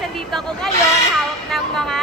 guys, andito ako ngayon, hawak ng mga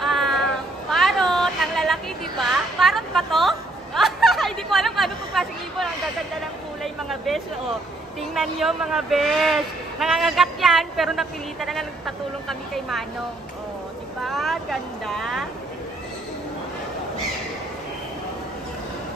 ah, parot, ang lalaki, di ba? Parot ba to? Hindi ko alam ano kung klaseng ibon. Ang gaganda ng kulay, mga besh. Oh, tingnan nyo, mga besh. Nangangagat yan, pero napilitan na na nagpatulong kami kay Manong. Oh, di ba? Ganda.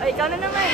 Ay, ikaw na naman.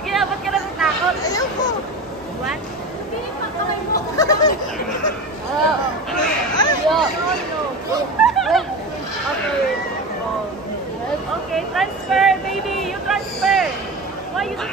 Sige na, ba't ka na natakot? Ayaw ko. What? Hindi, pagkaway mo. Oh. No, no. okay. Oh. Okay, transfer, baby. You transfer. Why you don't...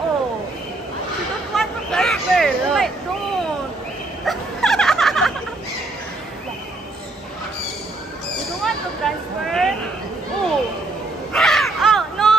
Oh. You don't want to transfer. Why? Don't. you don't want to transfer? Oh. Oh, no.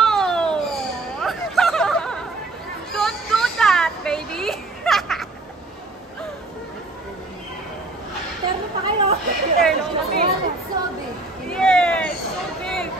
don't do that, baby. Terno pa kayo. Terno kami. It's so big. Yes, so big.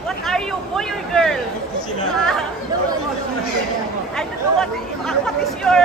What are you, boy or girl? Ah. I don't know what, what is your...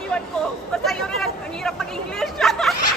Iwan ko. Basta yun rin, ang hirap mag-English.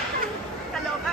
Kaloka.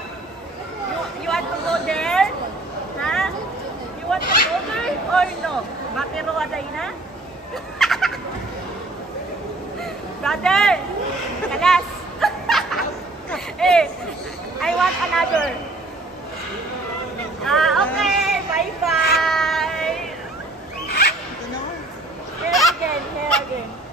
You, you want to go there? Ha? You want to go there or no? Matiro aday na? Brother!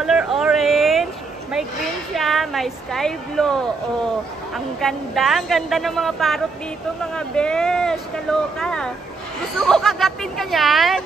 Color orange. May green siya, may sky blue. Oh, ang ganda, ang ganda ng mga parot dito, mga besh. Kaloka. Gusto mo kagatin ka niyan?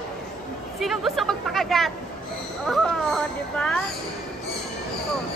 Sino gusto magpakagat? Oh, di ba? Oh.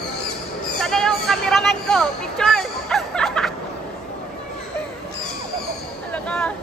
Sana yung cameraman ko? Picture! Talaga.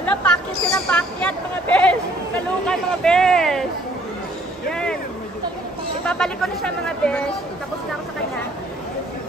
Ala, pakyat siya ng pakyat, mga besh. Kalungan, mga besh. Yan. Ipabalik ko na siya, mga besh. Tapos na ako sa kanya.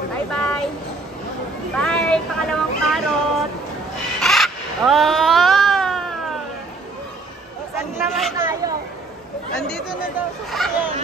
Bye-bye. Bye, pangalawang parot. Oh! Saan naman tayo? Andito na daw sa sakyan.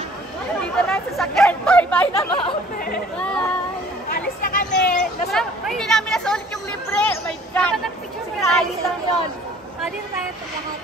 Dito na sa sakyan. Bye-bye na, mga besh. Bye. Alis na kami. Nasa, hindi namin nasulit yung libre. Oh my God. Sige, alis lang yun. Ah, dito tayo sa lahat.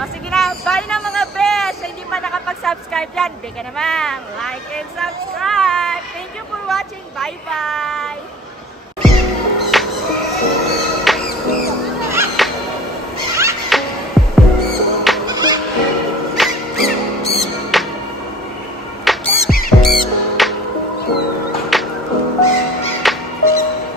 O sige na, bye na mga best! subscribe dan berikan emang like and subscribe. Thank you for watching. Bye bye. You.